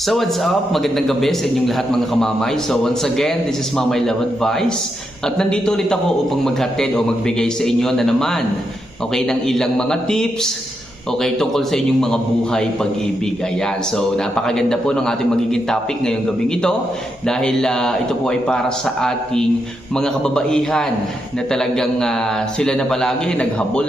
So what's up? Magandang gabi sa inyong lahat mga kamamay. So once again, this is Mamay Love Advice. At nandito ulit ako upang maghatid o magbigay sa inyo na naman okay, ng ilang mga tips Okay, tungkol sa inyong mga buhay pag-ibig. Ayan. So, napakaganda po ng ating magiging topic ngayong gabing ito dahil ah, ito po ay para sa ating mga kababaihan na talagang ah, sila na palagi naghabol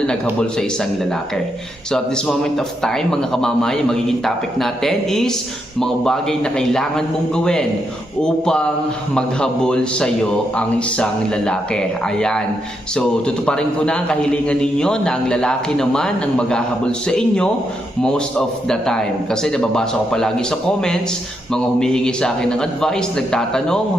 na naghabol sa isang lalaki. So, at this moment of time, mga kamamay, magiging topic natin is mga bagay na kailangan mong gawin upang maghabol sa iyo ang isang lalaki. Ayan. So, tutuparin ko na ang kahilingan ninyo na ang lalaki naman ang maghahabol sa inyo most of the time. Kasi nababasa ko palagi sa comments, mga humihingi sa akin ng advice, nagtatanong,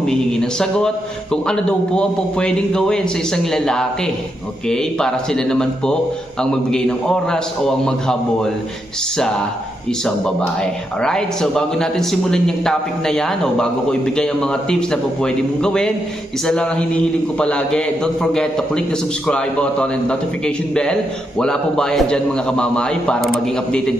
humihingi ng sagot, kung ano daw po ang po pwedeng gawin sa isang lalaki. Okay? Para sila naman po ang magbigay ng oras o ang maghabol sa isang babae. Alright? So, bago natin simulan yung topic na yan, o bago ko ibigay ang mga tips na po pwede mong gawin, isa lang ang hinihiling ko palagi, don't forget to click the subscribe button and notification bell. Wala po bayad dyan mga kamamay para maging updated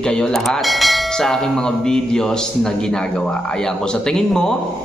kayo lahat sa aking mga videos na ginagawa. Ayan ko sa tingin mo,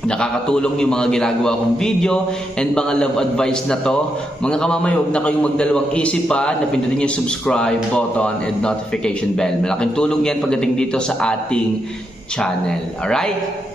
Nakakatulong yung mga ginagawa kong video and mga love advice na to. Mga kamamay, huwag na kayong magdalawang isip pa na pindutin yung subscribe button and notification bell. Malaking tulong yan pagdating dito sa ating channel. Alright?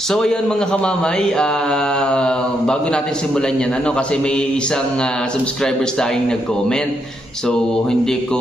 So ayun mga kamamay, ah, bago natin simulan yan, ano, kasi may isang ah, subscribers tayong nag-comment. So hindi ko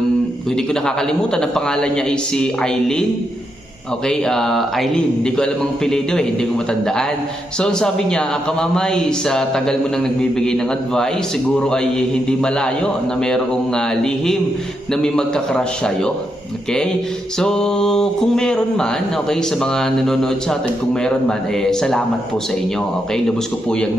hindi ko nakakalimutan ang pangalan niya ay si Eileen. Okay, uh, Eileen, hindi ko alam ang pilido eh, hindi ko matandaan. So sabi niya, ah, kamamay, sa tagal mo nang nagbibigay ng advice, siguro ay hindi malayo na mayroong ah, lihim na may magka-crush sa'yo. Okay? So, kung meron man, okay, sa mga nanonood sa atin, kung meron man, eh, salamat po sa inyo. Okay? Lubos ko po yung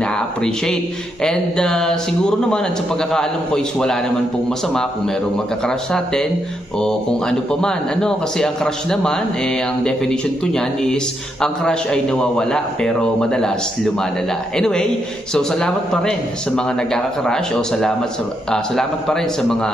na-appreciate. And uh, siguro naman, at sa pagkakaalam ko is wala naman pong masama kung merong magka-crush sa atin o kung ano pa man. Ano, kasi ang crush naman, eh, ang definition ko niyan is, ang crush ay nawawala pero madalas lumalala. Anyway, so salamat pa rin sa mga nagkaka-crush o salamat sa ah, salamat pa rin sa mga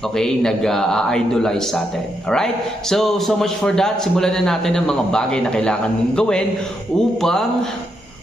okay, nag-idolize sa atin. Alright? So, so much for that. Simulan na natin ang mga bagay na kailangan mong gawin upang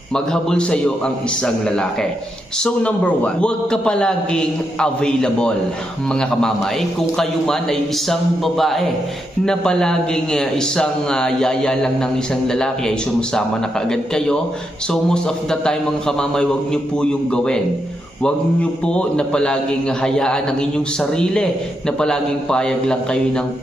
maghabol sa iyo ang isang lalaki. So number one, huwag ka palaging available mga kamamay kung kayo man ay isang babae na palaging eh, isang ah, yaya lang ng isang lalaki ay sumasama na kaagad kayo. So most of the time mga kamamay, huwag niyo po yung gawin. Huwag niyo po na palaging hayaan ang inyong sarili, na palaging payag lang kayo ng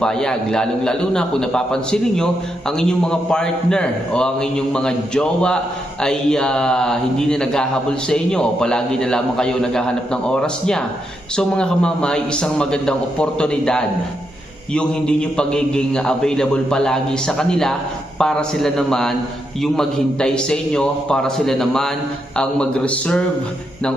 payag. Lalong-lalo na kung napapansin niyo ang inyong mga partner o ang inyong mga jowa ay ah, hindi na naghahabol sa inyo o palagi na lamang kayo naghahanap ng oras niya. So mga kamamay, isang magandang oportunidad yung hindi nyo pagiging available palagi sa kanila para sila naman yung maghintay sa inyo, para sila naman ang mag-reserve ng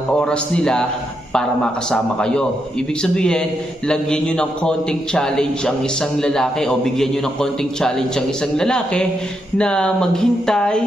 oras nila para makasama kayo. Ibig sabihin, lagyan nyo ng konting challenge ang isang lalaki o bigyan nyo ng konting challenge ang isang lalaki na maghintay,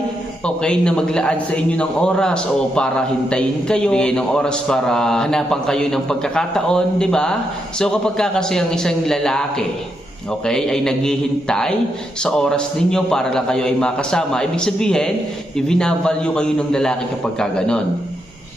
okay, na maglaan sa inyo ng oras o para hintayin kayo, bigyan ng oras para hanapan kayo ng pagkakataon, di ba? So kapag ka kasi ang isang lalaki, okay, ay naghihintay sa oras ninyo para lang kayo ay makasama, ibig sabihin, ibinavalue kayo ng lalaki kapag ka ganon.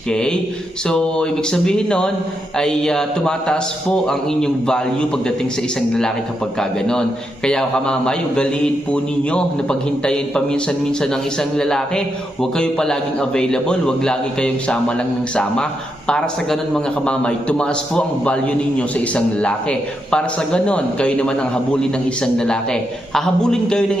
Okay? So, ibig sabihin nun ay ah, tumataas po ang inyong value pagdating sa isang lalaki kapag ka ganon. Kaya kamamay, ugaliin po ninyo na paghintayin paminsan-minsan ng isang lalaki. Huwag kayo palaging available, huwag lagi kayong sama lang ng sama. Para sa ganon mga kamamay, tumaas po ang value ninyo sa isang lalaki. Para sa ganon, kayo naman ang habulin ng isang lalaki. Hahabulin kayo ng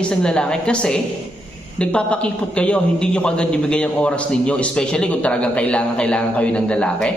isang lalaki kasi nagpapakipot kayo, hindi nyo kagad ibigay ang oras ninyo, especially kung talagang kailangan, kailangan kayo ng lalaki.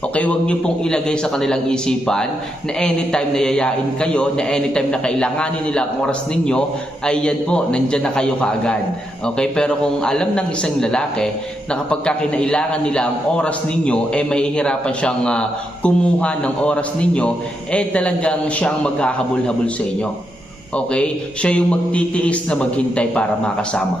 Okay, huwag niyo pong ilagay sa kanilang isipan na anytime na yayain kayo, na anytime na kailanganin nila ang oras ninyo, ay yan po, nandyan na kayo kaagad. Okay, pero kung alam ng isang lalaki na kapag kakinailangan nila ang oras ninyo, eh mahihirapan siyang ah, kumuha ng oras ninyo, eh talagang siyang maghahabol-habol sa inyo. Okay? Siya yung magtitiis na maghintay para makasama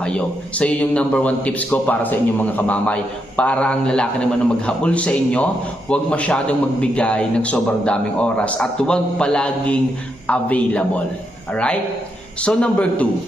kayo. So yun yung number one tips ko para sa inyong mga kamamay. Para ang lalaki naman na maghabol sa inyo, huwag masyadong magbigay ng sobrang daming oras at huwag palaging available. Alright? So number two,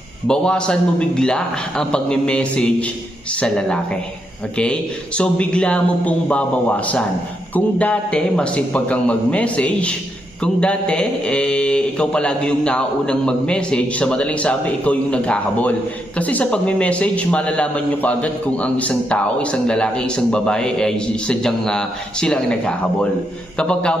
bawasan mo bigla ang pagme-message sa lalaki. Okay? So, bigla mo pong babawasan. Kung dati, masipag kang mag-message, kung dati, eh, ikaw palagi yung nauunang mag-message, sa madaling sabi, ikaw yung naghahabol. Kasi sa pagme-message, malalaman nyo kaagad kung ang isang tao, isang lalaki, isang babae, ay sadyang uh, sila ang naghahabol. Kapag ka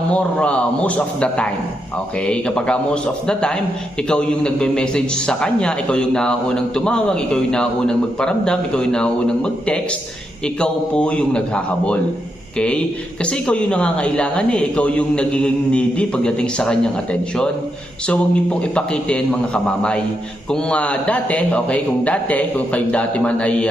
more, uh, most of the time, okay? Kapag ka most of the time, ikaw yung nagme-message sa kanya, ikaw yung nauunang tumawag, ikaw yung nauunang magparamdam, ikaw yung nauunang mag-text, ikaw po yung naghahabol. Okay? Kasi ikaw yung nangangailangan eh. Ikaw yung nagiging needy pagdating sa kanyang atensyon. So, huwag niyo pong ipakitin mga kamamay. Kung uh, dati, okay, kung dati, kung kayo dati man ay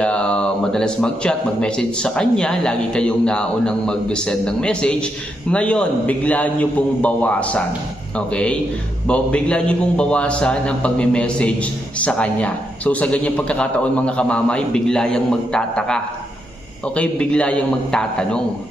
uh, madalas mag-chat, mag-message sa kanya, lagi kayong naunang mag-send ng message, ngayon, bigla niyo pong bawasan. Okay? Bigla niyo pong bawasan ang pagme-message sa kanya. So, sa ganyang pagkakataon mga kamamay, bigla yang magtataka. Okay, bigla yang magtatanong.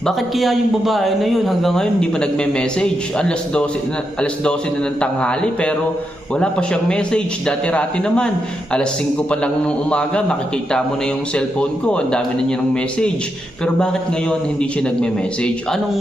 Bakit kaya yung babae na yun hanggang ngayon hindi pa nagme-message? Alas 12 na, alas 12 na ng tanghali pero wala pa siyang message. Dati-rati naman, alas 5 pa lang ng umaga, makikita mo na yung cellphone ko, ang dami na niya ng message. Pero bakit ngayon hindi siya nagme-message? Anong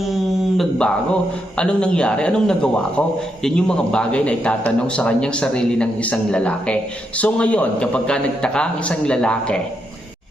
nagbago? Anong nangyari? Anong nagawa ko? Yan yung mga bagay na itatanong sa kanyang sarili ng isang lalaki. So ngayon, kapag ka nagtaka ang isang lalaki,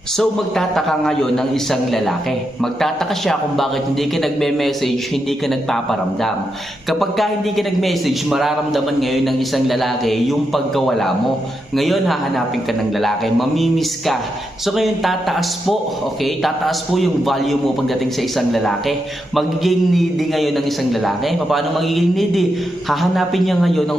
So magtataka ngayon ng isang lalaki. Magtataka siya kung bakit hindi ka nagme-message, hindi ka nagpaparamdam. Kapag ka hindi ka nag-message, mararamdaman ngayon ng isang lalaki yung pagkawala mo. Ngayon hahanapin ka ng lalaki, mamimiss ka. So ngayon tataas po, okay? Tataas po yung value mo pagdating sa isang lalaki. Magiging needy ngayon ng isang lalaki. Paano magiging needy? Hahanapin niya ngayon ang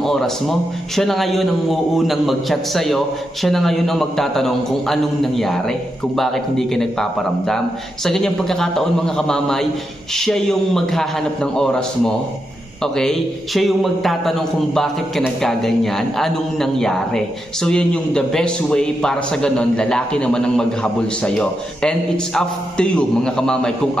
oras mo. Siya na ngayon ang uunang mag-chat sa'yo. Siya na ngayon ang magtatanong kung anong nangyari kung bakit hindi ka nagpaparamdam. Sa ganyang pagkakataon mga kamamay, siya yung maghahanap ng oras mo Okay? Siya yung magtatanong kung bakit ka nagkaganyan, anong nangyari. So, yan yung the best way para sa ganon, lalaki naman ang maghabol sa'yo. And it's up to you, mga kamamay, kung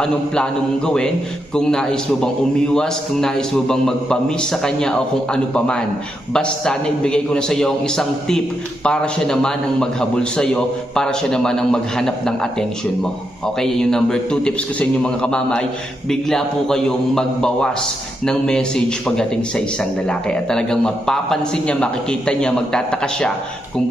anong plano mong gawin, kung nais mo bang umiwas, kung nais mo bang magpamis sa kanya o kung ano paman. Basta, naibigay ko na sa iyo ang isang tip para siya naman ang maghabol sa'yo, para siya naman ang maghanap ng attention mo. Okay? Yan yung number 2 tips ko sa inyo mga kamamay. Bigla po kayong magbawas ng message message pagdating sa isang lalaki at talagang mapapansin niya, makikita niya, magtataka siya kung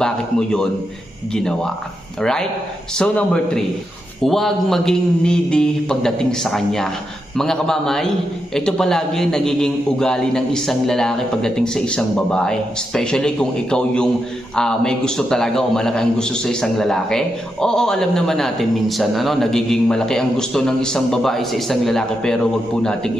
bakit mo yon ginawa. Alright? So number 3, huwag maging needy pagdating sa kanya. Mga kamamay, ito palagi nagiging ugali ng isang lalaki pagdating sa isang babae. Especially kung ikaw yung uh, may gusto talaga o malaki ang gusto sa isang lalaki. Oo, alam naman natin minsan, ano, nagiging malaki ang gusto ng isang babae sa isang lalaki pero wag po nating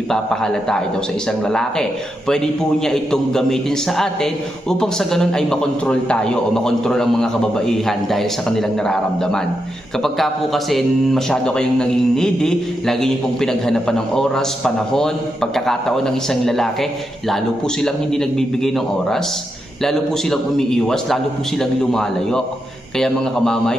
ipapahalata ito sa isang lalaki. Pwede po niya itong gamitin sa atin upang sa ganun ay makontrol tayo o makontrol ang mga kababaihan dahil sa kanilang nararamdaman. Kapag ka po kasi masyado kayong naging needy, lagi niyo pong pinaghanapan ng oras, panahon, pagkakataon ng isang lalaki, lalo po silang hindi nagbibigay ng oras, lalo po silang umiiwas, lalo po silang lumalayo. Kaya mga kamamay,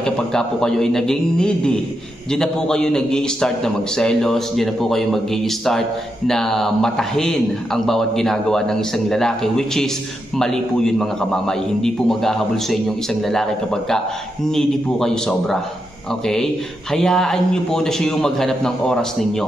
kapag ka po kayo ay naging needy, diyan na po kayo nag start na magselos, diyan na po kayo mag start na matahin ang bawat ginagawa ng isang lalaki, which is mali po yun mga kamamay. Hindi po maghahabol sa inyong isang lalaki kapag ka needy po kayo sobra. Okay? Hayaan nyo po na siya yung maghanap ng oras ninyo.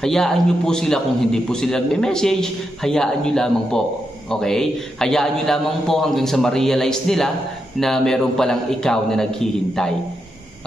Hayaan nyo po sila kung hindi po sila nagme-message, hayaan nyo lamang po. Okay? Hayaan nyo lamang po hanggang sa ma-realize nila na meron palang ikaw na naghihintay.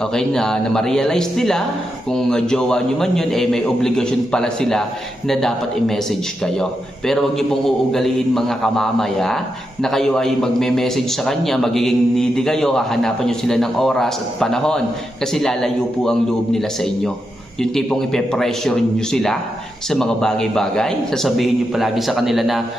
Okay, na, na ma-realize nila kung jowa nyo man yun, eh may obligation pala sila na dapat i-message kayo. Pero wag nyo pong uugaliin mga kamamaya na kayo ay magme-message sa kanya, magiging needy kayo, hahanapan nyo sila ng oras at panahon kasi lalayo po ang loob nila sa inyo. Yung tipong ipe-pressure nyo sila sa mga bagay-bagay. Sasabihin nyo palagi sa kanila na,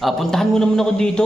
uh, puntahan mo naman ako dito.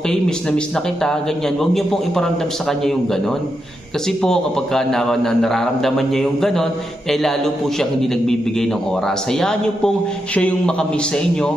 Okay, miss na miss na kita, ganyan. Huwag niyo pong iparamdam sa kanya yung ganon. Kasi po, kapag ka na, na, nararamdaman niya yung ganon, eh lalo po siya hindi nagbibigay ng oras. Hayaan niyo pong siya yung makamiss sa inyo.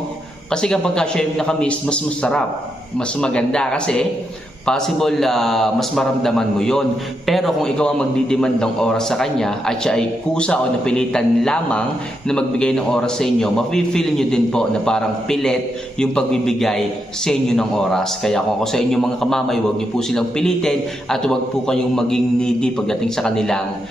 Kasi kapag ka siya yung nakamiss, mas masarap. Mas maganda kasi possible ah, mas maramdaman mo yon. Pero kung ikaw ang magdidemand ng oras sa kanya at siya ay kusa o napilitan lamang na magbigay ng oras sa inyo, mafe-feel nyo din po na parang pilit yung pagbibigay sa inyo ng oras. Kaya kung ako sa inyo mga kamamay, huwag niyo po silang pilitin at huwag po kayong maging needy pagdating sa kanilang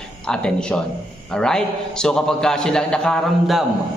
atensyon. Alright? So kapag ka sila nakaramdam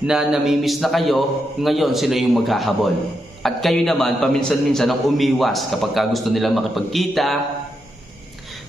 na namimiss na kayo, ngayon sila yung maghahabol. At kayo naman, paminsan-minsan ang umiwas kapag ka gusto nilang makipagkita,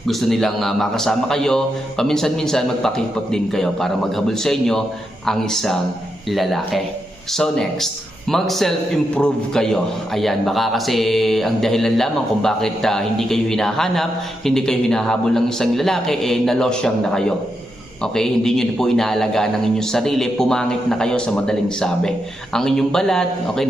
gusto nilang ah, makasama kayo, paminsan-minsan magpakipot din kayo para maghabol sa inyo ang isang lalaki. So next, mag self-improve kayo. Ayan, baka kasi ang dahilan lamang kung bakit ah, hindi kayo hinahanap, hindi kayo hinahabol ng isang lalaki, eh nalosyang na kayo. Okay, hindi nyo po inaalagaan ang inyong sarili, pumangit na kayo sa madaling sabi. Ang inyong balat, okay,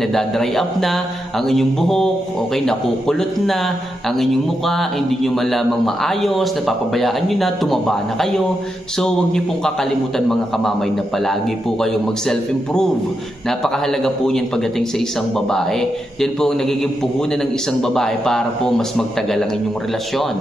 nadadry up na, ang inyong buhok, okay, nakukulot na, ang inyong muka, hindi nyo man lamang maayos, napapabayaan nyo na, tumaba na kayo. So, huwag nyo pong kakalimutan mga kamamay na palagi po kayong mag-self-improve. Napakahalaga po niyan pagdating sa isang babae. Yan po ang nagiging puhunan ng isang babae para po mas magtagal ang inyong relasyon.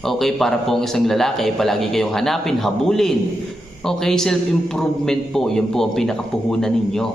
Okay, para po ang isang lalaki palagi kayong hanapin, habulin. Okay, self-improvement po, yan po ang pinakapuhunan ninyo.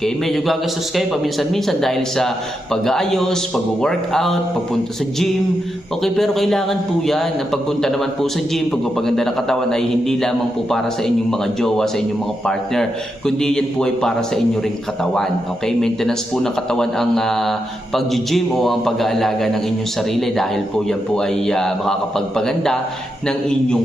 Okay, medyo gagastos kayo paminsan-minsan dahil sa pag-aayos, pag-workout, pagpunta sa gym. Okay, pero kailangan po yan na pagpunta naman po sa gym, pagpapaganda ng katawan ay hindi lamang po para sa inyong mga jowa, sa inyong mga partner, kundi yan po ay para sa inyo ring katawan. Okay, maintenance po ng katawan ang uh, pag-gym o ang pag-aalaga ng inyong sarili dahil po yan po ay ah, makakapagpaganda ng inyong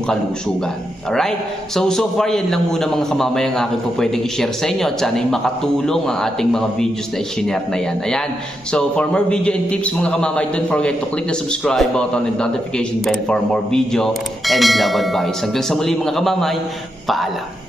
kalusugan. Alright? So, so far yan lang muna mga kamamay ang akin po pwedeng i-share sa inyo at sana ay makatulong ang ating mga videos na i-share na yan. Ayan. So, for more video and tips mga kamamay, don't forget to click the subscribe button and notification bell for more video and love advice. Hanggang sa muli mga kamamay, paalam.